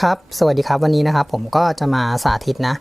ครับ สวัสดีครับวันนี้นะครับผมก็จะมาสาธิตนะ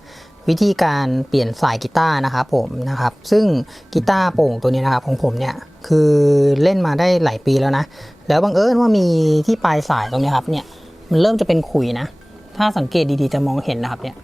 วิธีการเปลี่ยนสายกีตาร์นะครับผมนะครับ ซึ่งกีตาร์โปร่งตัวนี้นะครับของผมเนี่ยคือเล่นมาได้หลายปีแล้วนะ แล้วบังเอิญว่ามีที่ปลายสายตรงนี้ครับเนี่ยมันเริ่มจะเป็นขุยนะ ถ้าสังเกตดีๆจะมองเห็นนะครับเนี่ย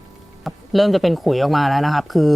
เริ่มจะเป็นขุยออกมาแล้วนะครับ คือ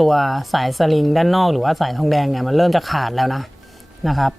ตัวสายสลิงด้านนอกหรือว่าสายทองแดงเนี่ยมันเริ่มจะขาดแล้วนะนะครับ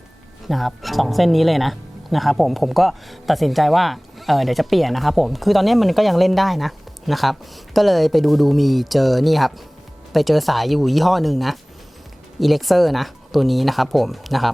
นะครับสองเส้นนี้เลยนะนะครับผมผมก็ตัดสินใจว่า เออเดี๋ยวจะเปลี่ยนนะครับผมคือตอนนี้มันก็ยังเล่นได้นะนะครับ ก็เลยไปดูดูมีเจอนี่ครับ ไปเจอสายอยู่ยี่ห้อหนึ่งนะอิเล็กเซอร์นะตัวนี้นะครับผมนะครับ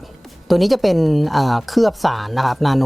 ตัวนี้จะเป็นเอ่อเคลือบสารนะครับนาโน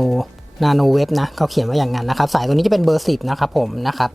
นาโนเว็บนะเขาเขียนว่าอย่างนั้นนะครับ สายตัวนี้จะเป็นเบอร์สิบนะครับผมนะครับ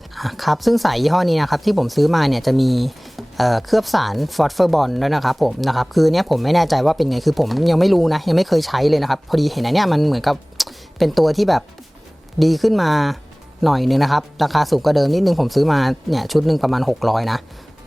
ครับซึ่งสายยี่ห้อนี้นะครับที่ผมซื้อมาเนี่ยจะมีเอ่อเคลือบสารฟอสเฟอร์บอลด้วยนะครับผมนะครับคือเนี้ยผมไม่แน่ใจว่าเป็นไงคือผมยังไม่รู้นะ ยังไม่เคยใช้เลยนะครับ พอดีเห็นอันเนี้ยมันเหมือนกับเป็นตัวที่แบบ ดีขึ้นมาหน่อยนึงนะครับ ราคาสูงกว่าเดิมนิดนึงผมซื้อมาเนี่ยชุดหนึ่งประมาณ 600 นะ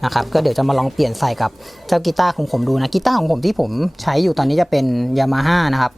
นะครับก็เดี๋ยวจะมาลองเปลี่ยนใส่กับเจ้ากีตาร์ของผมดูนะกีตาร์ของผมที่ผมใช้อยู่ตอนนี้จะเป็น Yamaha นะครับ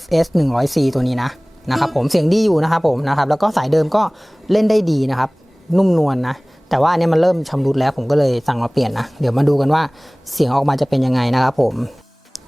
FS 100C ตัวนี้นะนะครับผมเสียงดีอยู่นะครับผมนะครับแล้วก็สายเดิมก็เล่นได้ดีนะครับ นุ่มนวลนะแต่ว่าอันเนี้ยมันเริ่มชำรุดแล้วผมก็เลยสั่งมาเปลี่ยนนะ เดี๋ยวมาดูกันว่าเสียงออกมาจะเป็นยังไงนะครับผม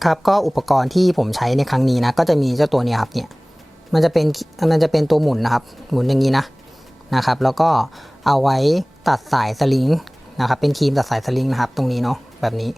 ครับก็อุปกรณ์ที่ผมใช้ในครั้งนี้นะก็จะมีเจ้าตัวนี้ครับเนี่ย มันจะเป็นมันจะเป็นตัวหมุนนะครับ หมุนอย่างนี้นะนะครับ แล้วก็เอาไว้ตัดสายสลิงนะครับ เป็นครีมตัดสายสลิงนะครับ ตรงนี้เนาะแบบนี้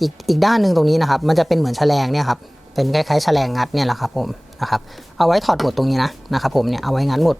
อีกอีกด้านหนึ่งตรงนี้นะครับ มันจะเป็นเหมือนแฉลงเนี่ยครับเป็นคล้ายๆแฉลงงัดเนี่ยแหละครับผมนะครับ เอาไว้ถอดหมดตรงนี้นะนะครับ ผมเนี่ยเอาไว้งัดหมด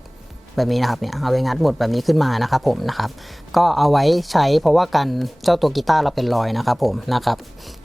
แบบนี้นะครับเนี่ยเอาไว้งัดหมดแบบนี้ขึ้นมานะครับผมนะครับก็เอาไว้ใช้เพราะว่ากันเจ้าตัวกีตาร์เราเป็นรอยนะครับผมนะครับ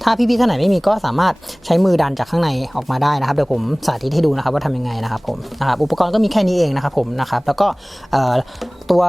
ถ้าพี่ๆท่านไหนไม่มีก็สามารถใช้มือดันจากข้างในออกมาได้นะครับเดี๋ยวผมสาธิตให้ดูนะครับว่าทำยังไงนะครับผมนะครับอุปกรณ์ก็มีแค่นี้เองนะครับผมนะครับแล้วก็ตัว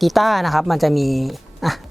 กีตาร์นะครับมันจะมี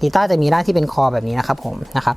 กีตาร์จะมีด้านที่เป็นคอแบบนี้นะครับผมนะครับ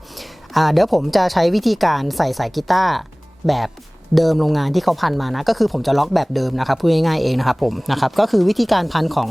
เดี๋ยวผมจะใช้วิธีการใส่สายกีตาร์แบบ เดิมโรงงานที่เขาพันมานะก็คือผมจะล็อกแบบเดิมนะครับพูดง่ายๆเองนะครับผมนะครับก็คือวิธีการพันของ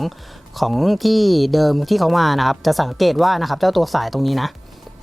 ของที่เดิมที่เขามานะครับ จะสังเกตว่านะครับเจ้าตัวสายตรงนี้นะ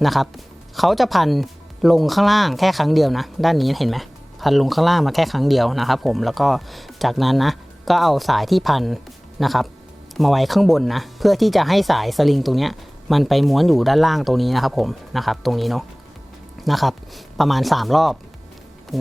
นะครับเขาจะพันลงข้างล่างแค่ครั้งเดียวนะ ด้านนี้เห็นไหมพันลงข้างล่างมาแค่ครั้งเดียวนะครับ ผมแล้วก็จากนั้นนะก็เอาสายที่พันนะครับมาไว้ข้างบนนะเพื่อที่จะให้สายสลิงตรงนี้มันไปม้วนอยู่ด้านล่างตรงนี้นะครับผมนะครับตรงนี้เนาะนะครับประมาณ 3 รอบ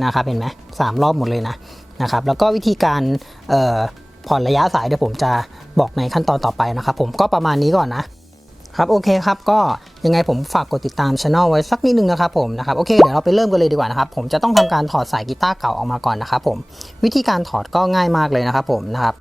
นะครับเห็นไหมสามรอบหมดเลยนะนะครับแล้วก็วิธีการผ่อนระยะสายเดี๋ยวผมจะบอกในขั้นตอนต่อไปนะครับผมก็ประมาณนี้ก่อนนะครับโอเคครับก็ยังไงผมฝากกดติดตามช anel ไว้สักนิดนึงนะครับผมนะครับโอเคเดี๋ยวเราไปเริ่มกันเลยดีกว่านะครับผมจะต้องทำการถอดสายกีตาร์เก่าออกมาก่อนนะครับผมวิธีการถอดก็ง่ายมากเลยนะครับผมนะครับ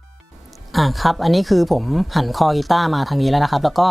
อะครับอันนี้คือผมหันคอกีตาร์มาทางนี้แล้วนะครับ แล้วก็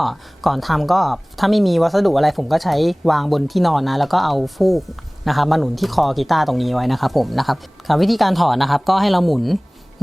ก่อนทำก็ถ้าไม่มีวัสดุอะไรผมก็ใช้วางบนที่นอนนะ แล้วก็เอาฟูก นะครับมาหนุนที่คอกีตาร์ตรงนี้ไว้นะครับผมนะครับครับวิธีการถอดนะครับก็ให้เราหมุน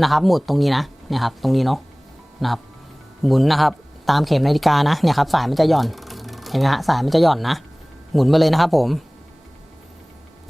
นะครับหมุดตรงนี้นะเนี่ยครับตรงนี้เนาะนะครับหมุนนะครับตามเข็มนาฬิกานะเนี่ยครับสายมันจะหย่อนเห็นไหมฮะสายมันจะหย่อนนะ หมุนไปเลยนะครับผม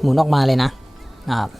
หมุนออกมาเลยนะนะครับ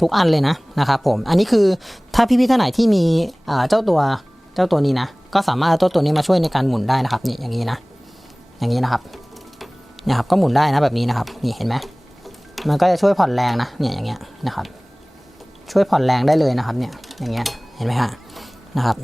ทุกอันเลยนะนะครับผมอันนี้คือถ้าพี่ๆท่านไหนที่มีเจ้าตัวเจ้าตัวนี้นะ ก็สามารถเอาตัวตัวนี้มาช่วยในการหมุนได้นะครับนี่อย่างนี้นะ อย่างนี้นะครับเนี่ยครับก็หมุนได้นะแบบนี้นะครับนี่เห็นไหม มันก็จะช่วยผ่อนแรงนะเนี่ยอย่างเงี้ยนะครับ ช่วยผ่อนแรงได้เลยนะครับเนี่ยอย่างเงี้ยเห็นไหมฮะนะครับ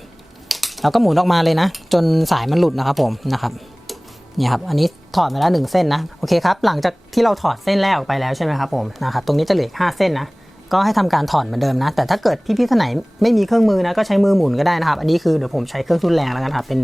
เราก็หมุนออกมาเลยนะ จนสายมันหลุดนะครับผมนะครับเนี่ยครับอันนี้ถอดมาแล้วหนึ่งเส้นนะโอเคครับหลังจากที่เราถอดเส้นแรกออกไปแล้วใช่ไหมครับผมนะครับตรงนี้จะเหลือห้าเส้นนะ ก็ให้ทำการถอดเหมือนเดิมนะ แต่ถ้าเกิดพี่ๆท่านไหนไม่มีเครื่องมือนะก็ใช้มือหมุนก็ได้นะครับ อันนี้คือเดี๋ยวผมใช้เครื่องทุนแรงแล้วกันครับเป็น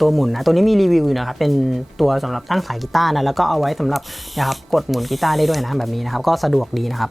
ตัวหมุนนะ ตัวนี้มีรีวิวอยู่นะครับเป็นตัวสำหรับตั้งสายกีตาร์นะแล้วก็เอาไว้สำหรับนะครับกดหมุนกีตาร์ได้ด้วยนะแบบนี้นะครับก็สะดวกดีนะครับ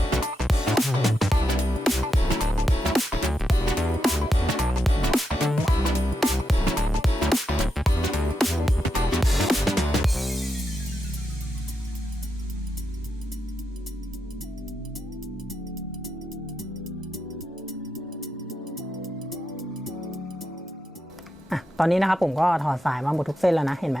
อะตอนนี้นะครับผมก็ถอดสายมาหมดทุกเส้นแล้วนะเห็นไหม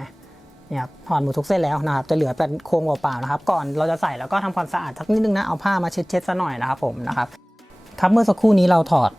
เนี่ยครับถอดหมดทุกเส้นแล้วนะครับจะเหลือเป็นโครงเปล่าๆนะครับ ก่อนเราจะใส่แล้วก็ทำความสะอาดสักนิดนึงนะเอาผ้ามาเช็ดๆซะหน่อยนะครับผมนะครับครับเมื่อสักครู่นี้เราถอด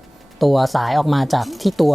ตัวสายออกมาจากที่ตัว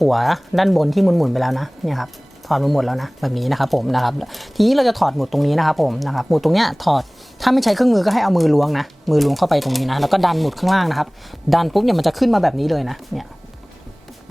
หัวด้านบนที่หมุนๆไปแล้วนะเนี่ยครับถอดมาหมดแล้วนะแบบนี้นะครับผมนะครับทีนี้เราจะถอดหมุดตรงนี้นะครับผมนะครับหมุดตรงเนี้ยถอดถ้าไม่ใช้เครื่องมือก็ให้เอามือล้วงนะมือล้วงเข้าไปตรงนี้นะแล้วก็ดันหมุดข้างล่างนะครับ ดันปุ๊บเนี่ยมันจะขึ้นมาแบบนี้เลยนะเนี่ย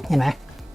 เห็นไหม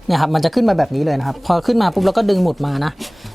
เนี่ยครับมันจะขึ้นมาแบบนี้เลยนะครับ พอขึ้นมาปุ๊บเราก็ดึงหมุดมานะ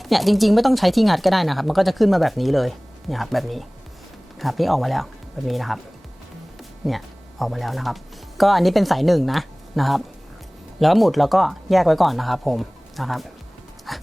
เนี่ยจริง ๆ ไม่ต้องใช้ที่งัดก็ได้นะครับ มันก็จะขึ้นมาแบบนี้เลยเนี่ยครับแบบนี้ครับนี่ออกมาแล้วแบบนี้นะครับเนี่ยออกมาแล้วนะครับ ก็อันนี้เป็นสายหนึ่งนะนะครับ แล้วหมุดเราก็แยกไว้ก่อนนะครับผมนะครับ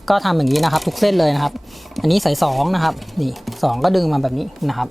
ก็ทำอย่างนี้นะครับ ทุกเส้นเลยนะครับ อันนี้สายสองนะครับนี่สองก็ดึงมาแบบนี้นะครับ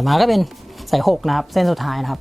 ต่อมาก็เป็นสายหกนะครับ เส้นสุดท้ายนะครับ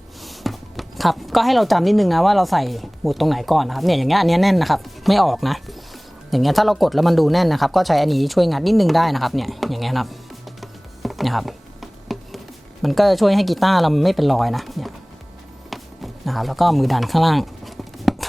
ครับก็ให้เราจำนิดนึงนะว่าเราใส่หมุดตรงไหนก่อนนะครับเนี่ยอย่างเงี้ยอันนี้แน่นนะครับไม่ออกนะ อย่างเงี้ยถ้าเรากดแล้วมันดูแน่นนะครับ ก็ใช้อันนี้ช่วยงัดนิดนึงได้นะครับเนี่ยอย่างเงี้ยนะครับนะครับ มันก็จะช่วยให้กีตาร์เราไม่เป็นรอยนะเนี่ยนะครับแล้วก็มือดันข้างล่าง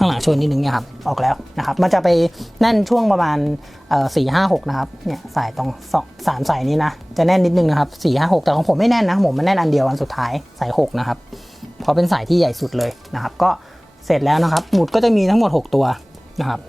ข้างหลังช่วยนิดนึงเนี่ยครับออกแล้วนะครับ มันจะไปแน่นช่วงประมาณสี่ห้าหกนะครับเนี่ยสายตรงสองสามสายนี้นะจะแน่นนิดนึงนะครับสี่ห้าหกแต่ของผมไม่แน่นนะผมมันแน่นอันเดียวอันสุดท้ายสายหกนะครับเพราะเป็นสายที่ใหญ่สุดเลยนะครับ ก็เสร็จแล้วนะครับ หมุดก็จะมีทั้งหมด 6 ตัวนะครับ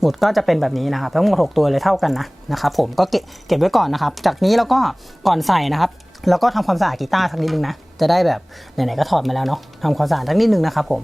หมุดก็จะเป็นแบบนี้นะครับทั้งหมด 6 ตัวเลยเท่ากันนะนะครับ ผมก็เก็บเก็บไว้ก่อนนะครับ จากนี้เราก็ก่อนใส่นะครับเราก็ทำความสะอาดกีตาร์สักนิดนึงนะ จะได้แบบไหนๆก็ถอดมาแล้วเนาะทำความสะอาดสักนิดนึงนะครับผม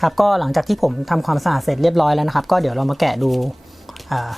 ครับก็หลังจากที่ผมทำความสะอาดเสร็จเรียบร้อยแล้วนะครับ ก็เดี๋ยวเรามาแกะดู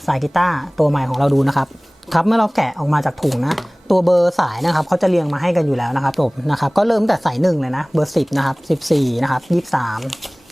สายกีตาร์ตัวใหม่ของเราดูนะครับครับเมื่อเราแกะออกมาจากถุงนะตัวเบอร์สายนะครับเขาจะเรียงมาให้กันอยู่แล้วนะครับผมนะครับก็เริ่มแต่สายหนึ่งเลยนะเบอร์สิบนะครับสิบสี่นะครับยี่สาม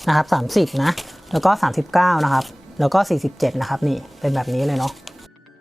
นะครับสามสิบนะแล้วก็สามสิบเก้านะครับแล้วก็สี่สิบเจ็ดนะครับนี่เป็นแบบนี้เลยเนาะ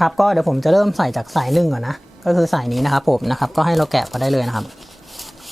ครับก็เดี๋ยวผมจะเริ่มใส่จากสายหนึ่งก่อนนะก็คือสายนี้นะครับผมนะครับก็ให้เราแกะมาได้เลยนะครับ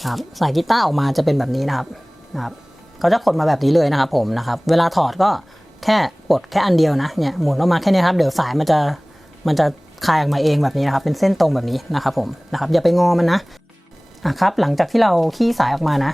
ครับสายกีตาร์ออกมาจะเป็นแบบนี้นะครับนะครับ เขาจะปลดมาแบบนี้เลยนะครับผมนะครับเวลาถอดก็แค่ปลดแค่อันเดียวนะเนี่ยหมุนออกมาแค่นี้ครับเดี๋ยวสายมันจะมันจะคลายออกมาเองแบบนี้นะครับเป็นเส้นตรงแบบนี้นะครับผมนะครับอย่าไปงอมันนะอะครับหลังจากที่เราขี้สายออกมานะ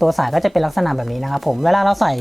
ตัวสายก็จะเป็นลักษณะแบบนี้นะครับผมเวลาเราใส่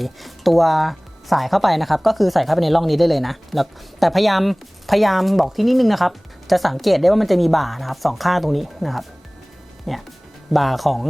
ตัวสายเข้าไปนะครับ ก็คือใส่เข้าไปในร่องนี้ได้เลยนะแล้วแต่พยายามพยายามบอกที่นิดนึงนะครับ จะสังเกตได้ว่ามันจะมีบ่านะครับสองข้างตรงนี้นะครับเนี่ยบ่าของ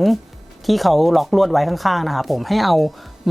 ที่เขาล็อกลวดไว้ข้างๆนะครับผมให้เอา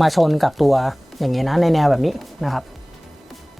มาชนกับตัวอย่างเงี้ยนะในแนวแบบนี้นะครับ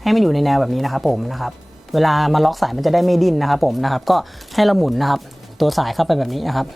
ให้มันอยู่ในแนวแบบนี้นะครับผมนะครับ เวลามาล็อกสายมันจะได้ไม่ดิ้นนะครับผมนะครับ ก็ให้เราหมุนนะครับ ตัวสายเข้าไปแบบนี้นะครับ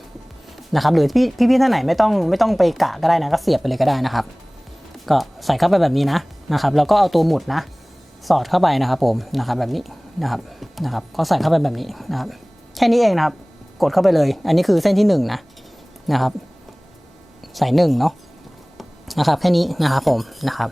นะครับหรือพี่พี่ๆท่านไหนไม่ต้องไม่ต้องไปกะก็ได้นะก็เสียบไปเลยก็ได้นะครับ ก็ใส่เข้าไปแบบนี้นะนะครับแล้วก็เอาตัวหมุดนะ สอดเข้าไปนะครับผมนะครับแบบนี้นะครับนะครับ ก็ใส่เข้าไปแบบนี้นะครับ แค่นี้เองนะครับ กดเข้าไปเลย อันนี้คือเส้นที่หนึ่งนะนะครับ สายหนึ่งเนาะนะครับแค่นี้นะครับผมนะครับ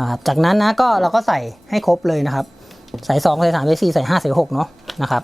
นะครับ จากนั้นนะก็เราก็ใส่ให้ครบเลยนะครับสายสองสายสามสายสี่สายห้าสายหกเนาะนะครับ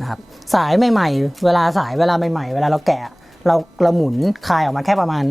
นะครับ สายใหม่ๆ เวลาสายเวลาใหม่ๆ เวลาเราแกะเราเราหมุนคลายออกมาแค่ประมาณ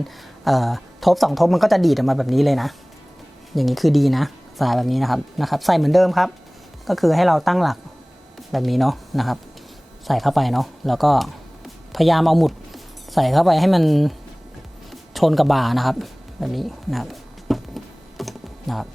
เอ่อทบสองทบมันก็จะดีดออกมาแบบนี้เลยนะ อย่างนี้คือดีนะ สายแบบนี้นะครับนะครับ ใส่เหมือนเดิมครับ ก็คือให้เราตั้งหลักแบบนี้เนาะนะครับ ใส่เข้าไปเนาะแล้วก็พยายามเอาหมุด ใส่เข้าไปให้มันชนกับบ่านะครับ แบบนี้นะครับนะครับ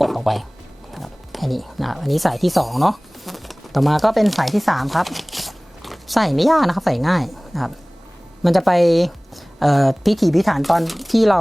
กดออกไปนะครับแค่นี้นะครับอันนี้สายที่สองเนาะต่อมาก็เป็นสายที่สามครับ ใส่ไม่ยากนะครับใส่ง่ายนะครับ มันจะไปพิถีพิถันตอนที่เรา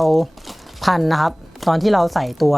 พันนะครับ ตอนที่เราใส่ตัว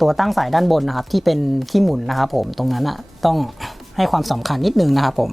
ตัวตั้งสายด้านบนนะครับ ที่เป็นที่หมุนนะครับ ผมตรงนั้นอะต้องให้ความสำคัญนิดนึงนะครับผม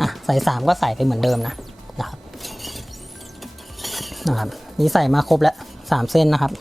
อะใส่สามก็ใส่ไปเหมือนเดิมนะนะครับนะครับนี่ใส่มาครบแล้วสามเส้นนะครับ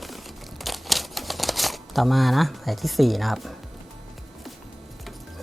ต่อมานะใส่ที่สี่นะครับ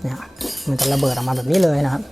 เนี่ยมันจะระเบิดออกมาแบบนี้เลยนะครับ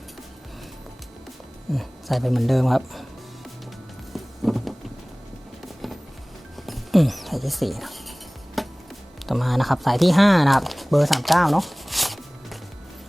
ใส่ไปเหมือนเดิมครับอืมใส่ที่สี่นะต่อมานะครับ สายที่ห้านะครับ เบอร์สามเก้าเนาะ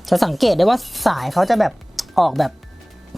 จะสังเกตได้ว่าสายเขาจะแบบ ออกแบบ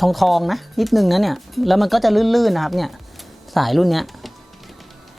ทองทองๆนะนิดนึงนะเนี่ยแล้วมันก็จะลื่นๆนะครับเนี่ยสายรุ่นเนี้ย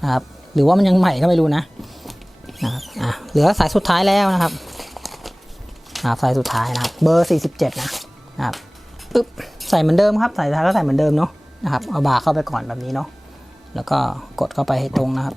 นะครับหรือว่ามันยังใหม่ก็ไม่รู้นะนะครับอะเหลือสายสุดท้ายแล้วนะครับนะครับสายสุดท้ายนะครับเบอร์ 47 นะนะครับปึ๊บใส่เหมือนเดิมครับสายสุดท้ายก็ใส่เหมือนเดิมเนาะนะครับเอาบาร์เข้าไปก่อนแบบนี้เนาะแล้วก็กดเข้าไปให้ตรงนะครับ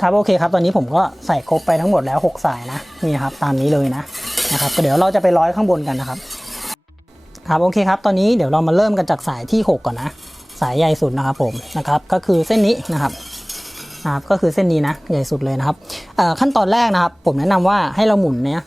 ครับโอเคครับ ตอนนี้ผมก็ใส่ครบไปทั้งหมดแล้ว 6 สายนะนี่ครับตามนี้เลยนะนะครับก็เดี๋ยวเราจะไปร้อยข้างบนกันนะครับ ครับโอเคครับตอนนี้เดี๋ยวเรามาเริ่มกันจากสายที่ 6 ก่อนนะ สายใหญ่สุดนะครับผมนะครับก็คือเส้นนี้นะครับนะครับก็คือเส้นนี้นะใหญ่สุดเลยนะครับขั้นตอนแรกนะครับ ผมแนะนำว่าให้เราหมุนเนี่ย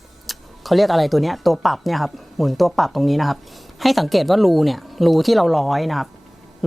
เขาเรียกอะไรตัวเนี้ยตัวปรับเนี่ยครับหมุนตัวปรับตรงนี้นะครับ ให้สังเกตว่ารูเนี่ยรูที่เราร้อยนะครับ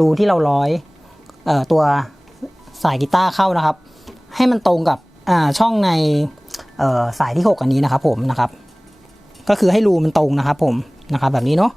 รูที่เราร้อยเอ่อตัวสายกีตาร์เข้านะครับ ให้มันตรงกับอ่าช่องในเอ่อสายที่ 6 อันนี้นะครับผมนะครับ ก็คือให้รูมันตรงนะครับผมนะครับแบบนี้เนาะ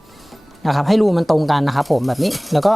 นะครับให้รูมันตรงกันนะครับ ผมแบบนี้แล้วก็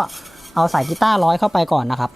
เอาสายกีตาร์ร้อยเข้าไปก่อนนะครับ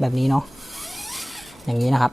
แบบนี้เนาะอย่างนี้นะครับ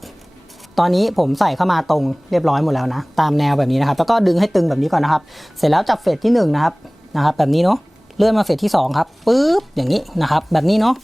ตอนนี้ผมใส่เข้ามาตรงเรียบร้อยหมดแล้วนะ ตามแนวแบบนี้นะครับ แล้วก็ดึงให้ตึงแบบนี้ก่อนนะครับ เสร็จแล้วจับเฟสที่1นนะครับนะครับ แบบนี้เนาะเลื่อนมาเฟสที่ 2 ครับปึ๊บอย่างนี้นะครับ แบบนี้เนาะ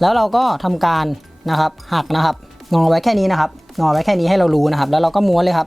แล้วเราก็ทำการนะครับหักนะครับงอไว้แค่นี้นะครับงอไว้แค่นี้ให้เรารู้นะครับ แล้วเราก็ม้วนเลยครับ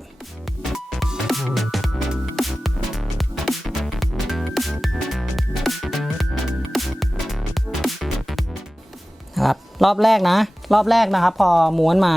รอบแรกนะ รอบแรกนะครับ พอม้วนมา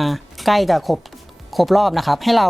ใกล้จะครบครบรอบนะครับ ให้เรา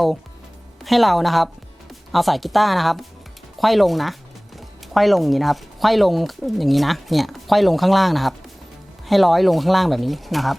ให้เรานะครับ เอาสายกีตาร์นะครับไขว้ลงนะไขว้ลงอย่างนี้นะครับไขว้ลงอย่างนี้นะเนี่ยไขว้ลงข้างล่างนะครับ ให้ร้อยลงข้างล่างแบบนี้นะครับ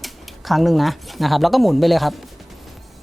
ครั้งหนึ่งนะนะครับ แล้วก็หมุนไปเลยครับ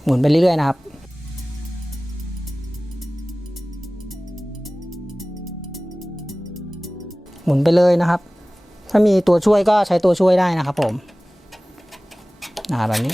หมุนไปเรื่อยๆนะครับหมุนไปเลยนะครับ ถ้ามีตัวช่วยก็ใช้ตัวช่วยได้นะครับผม นะครับแบบนี้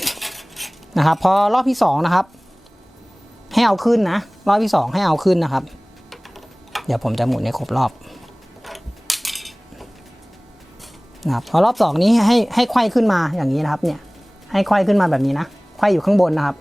นะครับ พอรอบที่สองนะครับ ให้เอาขึ้นนะ รอบที่สองให้เอาขึ้นนะครับ เดี๋ยวผมจะหมุนให้ครบรอบนะครับพอรอบสองนี้ให้ให้ไขว้ขึ้นมาอย่างนี้นะครับ เนี่ย ให้ไขว้ขึ้นมาแบบนี้นะไขว้อยู่ข้างบนนะครับ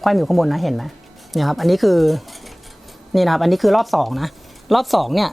ไขว้อยู่ข้างบนนะเห็นไหมเนี่ยครับ อันนี้คือนี่นะครับ อันนี้คือรอบสองนะ รอบสองเนี่ย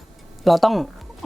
เราต้อง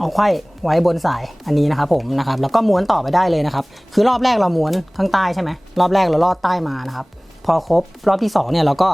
เอาไขว้ไว้บนสายอันนี้นะครับผมนะครับแล้วก็ม้วนต่อไปได้เลยนะครับ คือรอบแรกเราม้วนข้างใต้ใช่ไหมรอบแรกเราลอดใต้มานะครับ พอครบรอบที่สองเนี่ยเราก็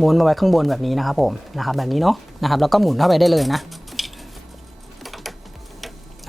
ม้วนมาไว้ข้างบนแบบนี้นะครับผมนะครับแบบนี้เนาะนะครับแล้วก็หมุนเข้าไปได้เลยนะ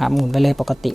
ครับหมุนไปเลยปกติ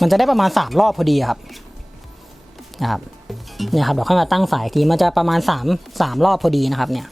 มันจะได้ประมาณสามรอบพอดีครับนะครับเนี่ยครับเดี๋ยวค่อยมาตั้งสายทีมันจะประมาณสามสามรอบพอดีนะครับเนี่ย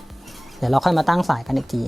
เดี๋ยวเราค่อยมาตั้งสายกันอีกที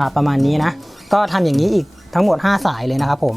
ครับประมาณนี้นะ ก็ทำอย่างนี้อีกทั้งหมด 5 สายเลยนะครับผม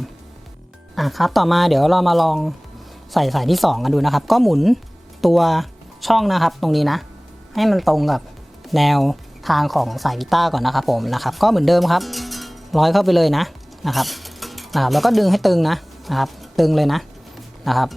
อะครับต่อมาเดี๋ยวเรามาลองใส่สายที่ 2 กันดูนะครับ ก็หมุนตัวช่องนะครับ ตรงนี้นะ ให้มันตรงกับแนวทางของสายกีตาร์ก่อนนะครับผมนะครับ ก็เหมือนเดิมครับ ร้อยเข้าไปเลยนะนะครับนะครับแล้วก็ดึงให้ตึงนะนะครับ ตึงเลยนะนะครับ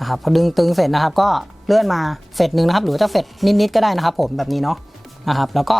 นะครับพอดึงตึงเสร็จนะครับ ก็เลื่อนมาเฟสหนึ่งนะครับ หรือจะเฟสนิดๆก็ได้นะครับ ผมแบบนี้เนาะนะครับ แล้วก็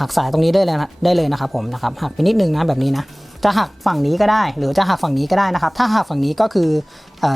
หักสายตรงนี้ได้เลยนะได้เลยนะครับผมนะครับหักไปนิดนึงนะแบบนี้นะจะหักฝั่งนี้ก็ได้ หรือจะหักฝั่งนี้ก็ได้นะครับ ถ้าหักฝั่งนี้ก็คือ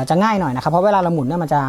จะง่ายหน่อยนะครับ เพราะเวลาเราหมุนเนี่ยมันจะ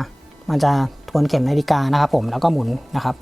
มันจะทวนเข็มนาฬิกานะครับ ผมแล้วก็หมุนนะครับ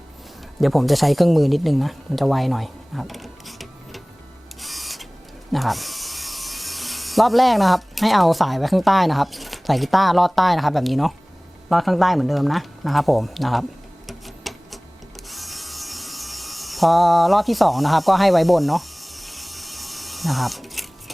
เดี๋ยวผมจะใช้เครื่องมือนิดนึงนะมันจะไวหน่อยนะครับนะครับ รอบแรกนะครับ ให้เอาสายไว้ข้างใต้นะครับสายกีตาร์ลอดใต้นะครับ แบบนี้เนาะลอดข้างใต้เหมือนเดิมนะนะครับ ผมนะครับ พอรอบที่สองนะครับ ก็ให้ไว้บนเนาะนะครับ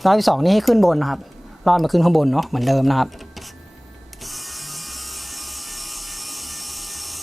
รอบที่สองนี่ให้ขึ้นบนนะครับ รอดมาขึ้นข้างบนเนาะเหมือนเดิมนะครับ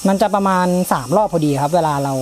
มันจะประมาณสามรอบพอดีครับ เวลาเรา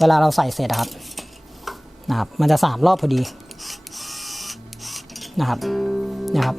เวลาเราใส่เสร็จอะครับนะครับ มันจะสามรอบพอดีนะครับนะครับ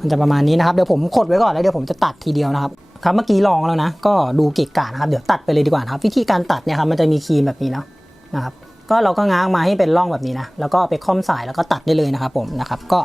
มันจะประมาณนี้นะครับ เดี๋ยวผมกดไว้ก่อนแล้วเดี๋ยวผมจะตัดทีเดียวนะครับครับเมื่อกี้ลองแล้วนะ ก็ดูเกะกะนะครับ เดี๋ยวตัดไปเลยดีกว่านะครับ วิธีการตัดเนี่ยครับมันจะมีครีมแบบนี้เนาะ นะครับก็เราก็ง้างมาให้เป็นร่องแบบนี้นะแล้วก็ไปค่อมสายแล้วก็ตัดได้เลยนะครับผมนะครับก็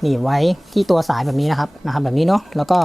หนีบไว้ที่ตัวสายแบบนี้นะครับนะครับแบบนี้เนาะแล้วก็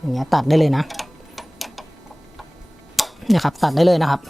อย่างเงี้ยตัดได้เลยนะเนี่ยครับตัดได้เลยนะครับ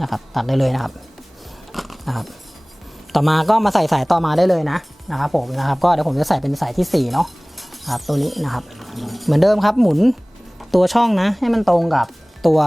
นะครับตัดได้เลยนะครับนะครับ ต่อมาก็มาใส่สายต่อมาได้เลยนะนะครับผมนะครับ ก็เดี๋ยวผมจะใส่เป็นสายที่สี่เนาะ ครับตัวนี้นะครับ เหมือนเดิมครับหมุนตัวช่องนะ ให้มันตรงกับตัว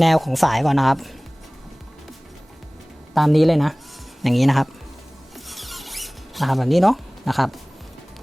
แนวของสายก่อนนะครับ ตามนี้เลยนะ อย่างนี้นะครับนะครับแบบนี้เนาะนะครับ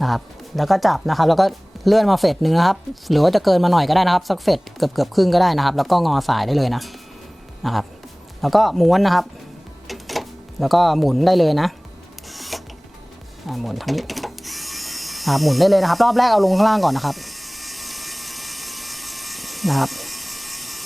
นะครับ แล้วก็จับนะครับ แล้วก็เลื่อนมาเฟดหนึ่งนะครับ หรือว่าจะเกินมาหน่อยก็ได้นะครับสักเฟดเกือบเกือบครึ่งก็ได้นะครับ แล้วก็งอสายได้เลยนะนะครับ แล้วก็ม้วนนะครับ แล้วก็หมุนได้เลยนะหมุนทางนี้ นะครับหมุนได้เลยนะครับ รอบแรกเอาลงข้างล่างก่อนนะครับนะครับ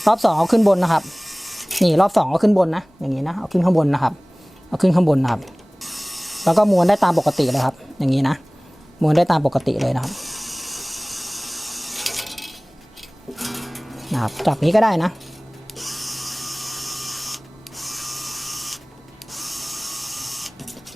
รอบสองเอาขึ้นบนนะครับ นี่รอบสองเอาขึ้นบนนะ อย่างนี้นะเอาขึ้นข้างบนนะครับ เอาขึ้นข้างบนนะครับ แล้วก็ม้วนได้ตามปกติเลยครับ อย่างนี้นะม้วนได้ตามปกติเลยนะครับนะครับจับนี้ก็ได้นะ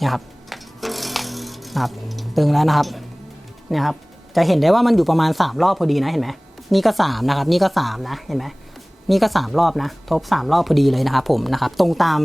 นี่ยครับนะครับตึงแล้วนะครับ นี่ยครับจะเห็นได้ว่ามันอยู่ประมาณ 3 รอบพอดีนะเห็นไหมนี่ก็ 3 นะครับ นี่ก็ 3 นะเห็นไหมนี่ก็ 3 รอบนะทบ 3 รอบพอดีเลยนะครับผมนะครับตรงตาม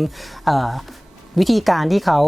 วิธีการที่เขา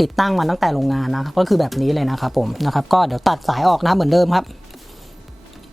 ติดตั้งมาตั้งแต่โรงงานนะครับก็คือแบบนี้เลยนะครับผมนะครับก็เดี๋ยวตัดสายออกนะครับเหมือนเดิมครับ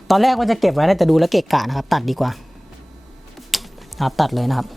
ตอนแรกว่าจะเก็บไว้นะแต่ดูแล้วเกะกะนะครับ ตัดดีกว่านะครับตัดเลยนะครับ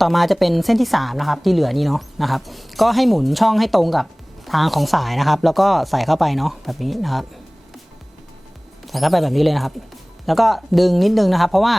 ต่อมาจะเป็นเส้นที่ 3 นะครับ ที่เหลือนี่เนาะนะครับ ก็ให้หมุนช่องให้ตรงกับทางของสายนะครับ แล้วก็ใส่เข้าไปเนาะแบบนี้นะครับ ใส่เข้าไปแบบนี้เลยนะครับ แล้วก็ดึงนิดนึงนะครับ เพราะว่า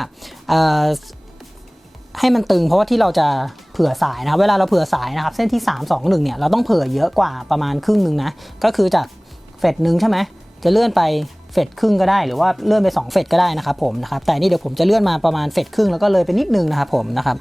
ให้มันตึงเพราะว่าที่เราจะเผื่อสายนะครับ เวลาเราเผื่อสายนะครับ เส้นที่ 3 2 1เนี่ยเราต้องเผื่อเยอะกว่าประมาณครึ่งหนึ่งนะ ก็คือจากเฟดหนึ่งใช่ไหมจะเลื่อนไปเฟดครึ่งก็ได้หรือว่าเลื่อนไป 2 เฟดก็ได้นะครับผมนะครับแต่นี่เดี๋ยวผมจะเลื่อนมาประมาณเฟดครึ่งแล้วก็เลยไปนิดนึงนะครับผมนะครับ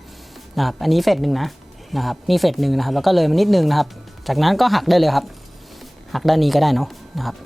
นะครับอันนี้เฟดหนึ่งนะนะครับนี่เฟดหนึ่งนะครับแล้วก็เลยมานิดนึงนะครับ จากนั้นก็หักได้เลยครับ หักด้านนี้ก็ได้เนาะนะครับ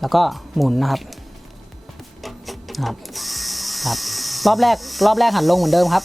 แล้วก็หมุนนะครับ ครับครับรอบแรกรอบแรกหันลงเหมือนเดิมครับ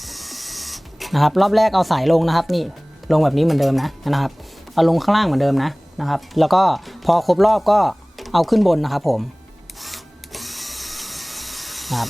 นะครับ รอบแรกเอาสายลงนะครับ นี่ลงแบบนี้เหมือนเดิมนะนะครับ เอาลงข้างล่างเหมือนเดิมนะนะครับ แล้วก็พอครบรอบก็เอาขึ้นบนนะครับผมนะครับ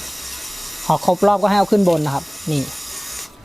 พอครบรอบก็ให้เอาขึ้นบนนะครับ นี่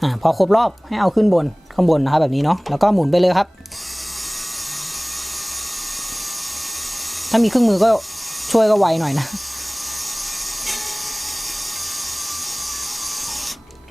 อ่าพอครบรอบให้เอาขึ้นบนข้างบนนะครับ แบบนี้เนาะแล้วก็หมุนไปเลยครับ ถ้ามีเครื่องมือก็ช่วยก็ไวหน่อยนะ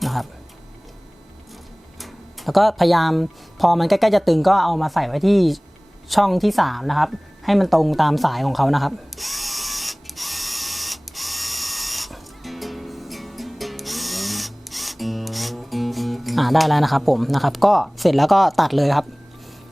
นะครับ แล้วก็พยายามพอมันใกล้ๆจะตึงก็เอามาใส่ไว้ที่ช่องที่3นะครับ ให้มันตรงตามสายของเขานะครับ อ่าได้แล้วนะครับผมนะครับ ก็เสร็จแล้วก็ตัดเลยครับ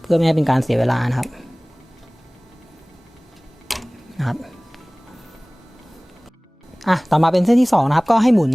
เพื่อไม่ให้เป็นการเสียเวลานะครับนะครับอะต่อมาเป็นเส้นที่2นะครับ ก็ให้หมุน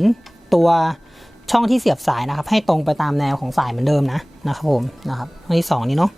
ตัว ช่องที่เสียบสายนะครับ ให้ตรงไปตามแนวของสายเหมือนเดิมนะนะครับผมนะครับช่องที่2นี้เนาะ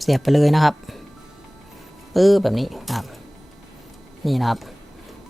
เสียบไปเลยนะครับปื้อแบบนี้นะครับนี่นะครับ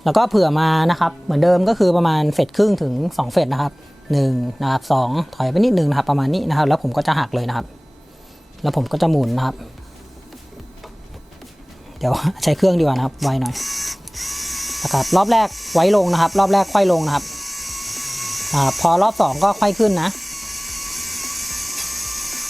แล้วก็เผื่อมานะครับ เหมือนเดิมก็คือประมาณเฟดครึ่งถึง 2 เฟดนะครับ1นะครับ2ถอยไปนิดนึงนะครับ ประมาณนี้นะครับ แล้วผมก็จะหักเลยนะครับ แล้วผมก็จะหมุนนะครับ เดี๋ยวใช้เครื่องดีกว่านะครับไวหน่อยนะครับรอบแรกไว้ลงนะครับ รอบแรกไขว้ลงนะครับ อ่าพอรอบสองก็ค่อยขึ้นนะ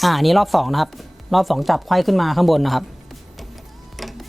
อ่านี้รอบสองนะครับ รอบสองจับค่อยขึ้นมาข้างบนนะครับ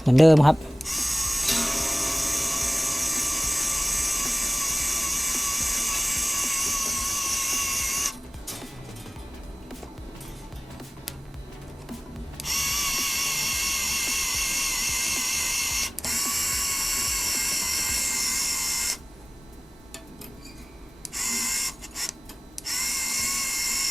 เหมือนเดิมครับ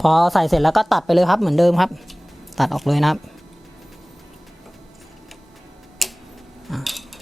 พอใส่เสร็จแล้วก็ตัดไปเลยครับเหมือนเดิมครับ ตัดออกเลยนะครับ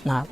นะครับ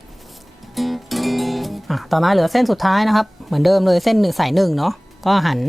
ต่อมาเหลือเส้นสุดท้ายนะครับ เหมือนเดิมเลยเส้นหนึ่งสายหนึ่งเนาะก็หัน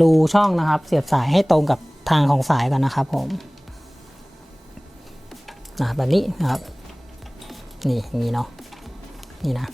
รูช่องนะครับ เสียบสายให้ตรงกับทางของสายกันนะครับ ผมนะแบบนี้นะครับ นี่อย่างนี้เนาะนี่นะ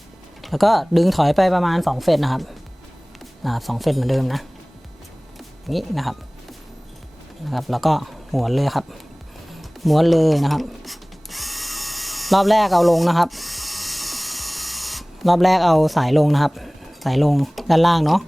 แล้วก็ดึงถอยไปประมาณ 2 เฟสนะครับนะครับสองเฟสเหมือนเดิมนะอย่างนี้นะครับ นะครับ แล้วก็ม้วนเลยครับ ม้วนเลยนะครับ รอบแรกเอาลงนะครับ รอบแรกเอาสายลงนะครับ สายลงด้านล่างเนาะ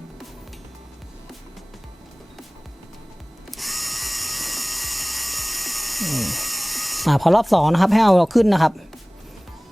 อ่าพอรอบสองนะครับ ให้เอาขึ้นนะครับ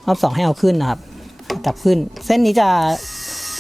รอบสองให้เอาขึ้นนะครับจับขึ้น เส้นนี้จะ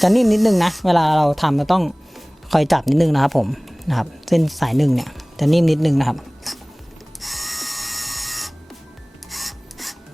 จะนิ่มนิดนึงนะ เวลาเราทำเราต้องคอยจับนิดนึงนะครับผมนะครับ เส้นสายหนึ่งเนี่ย จะนิ่มนิดนึงนะครับ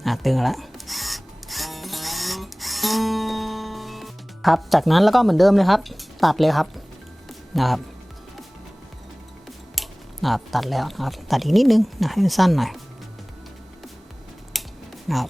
อะตึงแล้วครับ จากนั้นแล้วก็เหมือนเดิมเลยครับ ตัดเลยครับนะครับนะครับตัดแล้วนะครับ ตัดอีกนิดนึงนะให้มันสั้นหน่อยนะครับ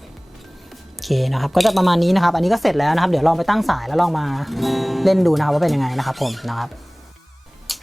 โอเคนะครับ ก็จะประมาณนี้นะครับ อันนี้ก็เสร็จแล้วนะครับ เดี๋ยวลองไปตั้งสายแล้วลองมาเล่นดูนะครับว่าเป็นยังไงนะครับผมนะครับ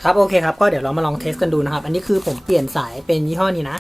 ครับโอเคครับก็เดี๋ยวเรามาลองเทสกันดูนะครับ อันนี้คือผมเปลี่ยนสายเป็นยี่ห้อนี้นะ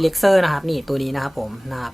เล็กเซอร์นะครับนี่ตัวนี้นะครับผมนะครับ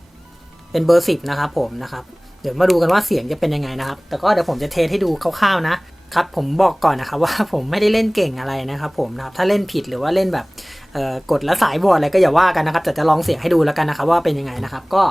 เป็นเบอร์สิบนะครับผมนะครับเดี๋ยวมาดูกันว่าเสียงจะเป็นยังไงนะครับ แต่ก็เดี๋ยวผมจะเทสให้ดูคร่าวๆนะครับผมบอกก่อนนะครับว่าผมไม่ได้เล่นเก่งอะไรนะครับผมนะครับถ้าเล่นผิดหรือว่าเล่นแบบกดแล้วสายบอดอะไรก็อย่าว่ากันนะครับแต่จะลองเสียงให้ดูแล้วกันนะครับว่าเป็นยังไงนะครับ ก็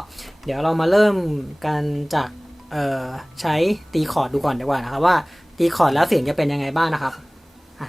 เดี๋ยวเรามาเริ่มกันจากใช้ตีคอร์ดดูก่อนดีกว่านะครับว่าตีคอร์ดแล้วเสียงจะเป็นยังไงบ้างนะครับ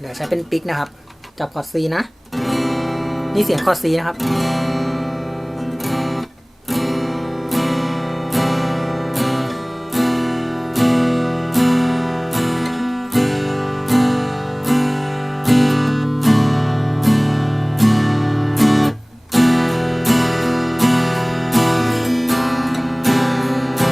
เดี๋ยวใช้เป็นปิกนะครับ จับคอร์ด C นะ นี่เสียงคอร์ด C นะครับ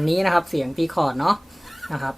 ณนี้นะครับ เสียงตีคอร์ดเนาะนะครับ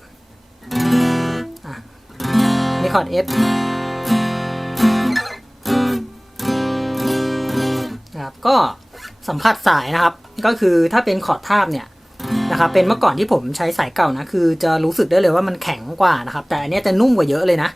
นี่คอร์ด F นะครับก็สัมผัสสายนะครับ ก็คือถ้าเป็นคอร์ดทาบเนี่ยนะครับ เป็นเมื่อก่อนที่ผมใช้สายเก่านะ คือจะรู้สึกได้เลยว่ามันแข็งกว่านะครับ แต่อันนี้จะนุ่มกว่าเยอะเลยนะ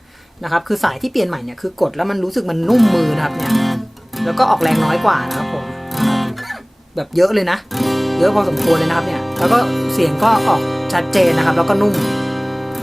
นะครับ คือสายที่เปลี่ยนใหม่เนี่ยคือกดแล้วมันรู้สึกมันนุ่มมือนะครับเนี่ย แล้วก็ออกแรงน้อยกว่านะครับผม แบบเยอะเลยนะ เยอะพอสมควรเลยนะครับเนี่ย แล้วก็เสียงก็ออกชัดเจนนะครับ แล้วก็นุ่ม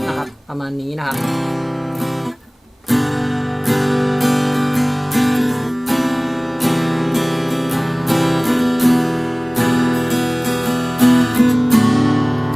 นะครับ ประมาณนี้นะครับ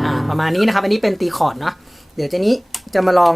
อ่าประมาณนี้นะครับ อันนี้เป็นตีคอร์ดเนาะเดี๋ยวเจนี้จะมาลอง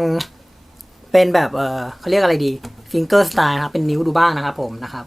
เป็นแบบเออเขาเรียกอะไรดีฟิงเกอร์สไตล์นะครับ เป็นนิ้วดูบ้างนะครับผมนะครับ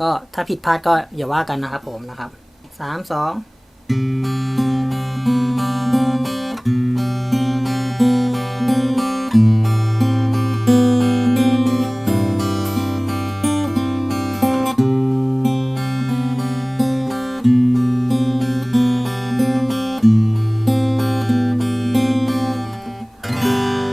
ก็ถ้าผิดพลาดก็อย่าว่ากันนะครับผมนะครับสามสอง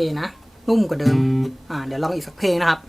เคนะ นุ่มกว่าเดิม อ่า เดี๋ยวลองอีกสักเพลงนะครับ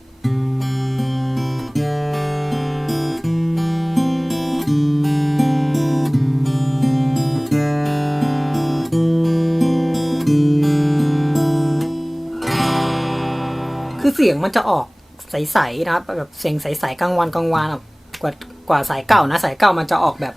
คือเสียงมันจะออกใสๆนะครับแบบเสียงใสๆกลางวันกลางวานอะกว่ากว่าสายเก่านะสายเก่ามันจะออกแบบ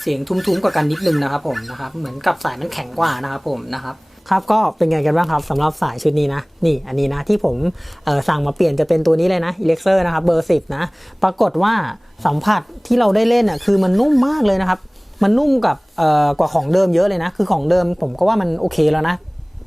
เสียงทุ้มๆกว่ากันนิดนึงนะครับผมนะครับ เหมือนกับสายมันแข็งกว่านะครับผมนะครับ ครับก็เป็นไงกันบ้างครับสำหรับสายชุดนี้นะ นี่อันนี้นะที่ผมสั่งมาเปลี่ยนจะเป็นตัวนี้เลยนะอิเล็กเซอร์นะครับเบอร์สิบนะปรากฏว่าสัมผัสที่เราได้เล่นอะคือมันนุ่มมากเลยนะครับ มันนุ่มกับกว่าของเดิมเยอะเลยนะ คือของเดิมผมก็ว่ามันโอเคแล้วนะ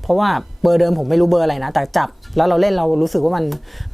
เพราะว่าเบอร์เดิมผมไม่รู้เบอร์อะไรนะ แต่จับ แล้วเราเล่นเรารู้สึกว่ามัน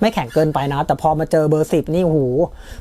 ไม่แข็งเกินไปนะ แต่พอมาเจอเบอร์สิบนี่โอ้โห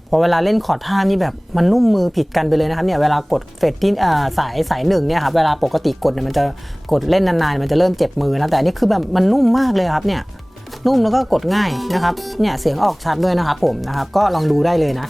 พอเวลาเล่นคอร์ดท่านี่แบบมันนุ่มมือผิดกันไปเลยนะครับเนี่ยเวลากดเฟดที่าสายสายหนึ่งเนี่ยครับเวลาปกติกดเนี่ยมันจะกดเล่นนานๆมันจะเริ่มเจ็บมือนะแต่นนี้คือแบบมันนุ่มมากเลยครับเนี่ยนุ่มแล้วก็กดง่ายนะครับเนี่ยเสียงออกชัดด้วยนะครับผมนะครับก็ลองดูได้เลยนะ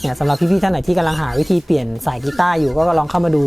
เนี่ยสำหรับพี่ๆท่านไหนที่กำลังหาวิธีเปลี่ยนสายกีตาร์อยู่ก็ลองเข้ามาดู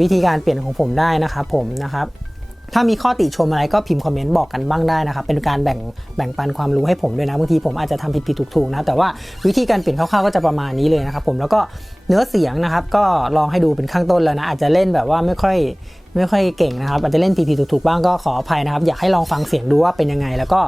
วิธีการเปลี่ยนของผมได้นะครับผมนะครับ ถ้ามีข้อติชมอะไรก็พิมพ์คอมเมนต์บอกกันบ้างได้นะครับ เป็นการแบ่งแบ่งปันความรู้ให้ผมด้วยนะ บางทีผมอาจจะทำผิดผิดถูกๆนะ แต่ว่าวิธีการเปลี่ยนคร่าวๆก็จะประมาณนี้เลยนะครับผมแล้วก็เนื้อเสียงนะครับ ก็ลองให้ดูเป็นข้างต้นแล้วนะ อาจจะเล่นแบบว่าไม่ค่อยไม่ค่อยเก่งนะครับ อาจจะเล่นผิดผิดถูกๆบ้างก็ขออภัยนะครับ อยากให้ลองฟังเสียงดูว่าเป็นยังไง แล้วก็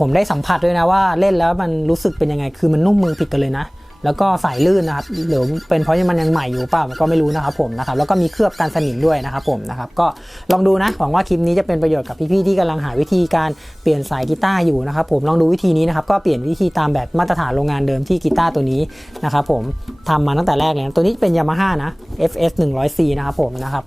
ผมได้สัมผัสด้วยนะว่าเล่นแล้วมันรู้สึกเป็นยังไง คือมันนุ่มมือผิดกันเลยนะ แล้วก็สายลื่นนะครับหรือเป็นเพราะมันยังใหม่อยู่เปล่าก็ไม่รู้นะครับผมนะครับแล้วก็มีเคลือบกันสนิมด้วยนะครับผมนะครับก็ลองดูนะหวังว่าคลิปนี้จะเป็นประโยชน์กับพี่ๆที่กำลังหาวิธีการเปลี่ยนสายกีตาร์อยู่นะครับผมลองดูวิธีนี้นะครับก็เปลี่ยนวิธีตามแบบมาตรฐานโรงงานเดิมที่กีตาร์ตัวนี้นะครับผมทำมาตั้งแต่แรกเลยนะตัวนี้เป็น Yamaha นะ FS 100C นะครับผมนะครับ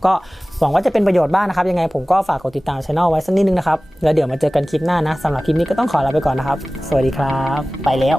ก็หวังว่าจะเป็นประโยชน์บ้างนะครับ ยังไงผมก็ฝากกดติดตามช่องไว้สักนิดนึงนะครับ แล้วเดี๋ยวมาเจอกันคลิปหน้านะสำหรับคลิปนี้ก็ต้องขอลาไปก่อนนะครับ สวัสดีครับ ไปแล้ว